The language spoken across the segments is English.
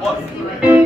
What?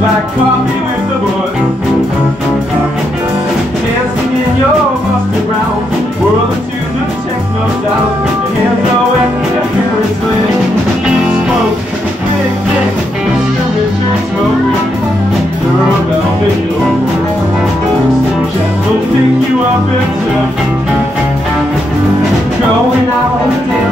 World coffee with the techno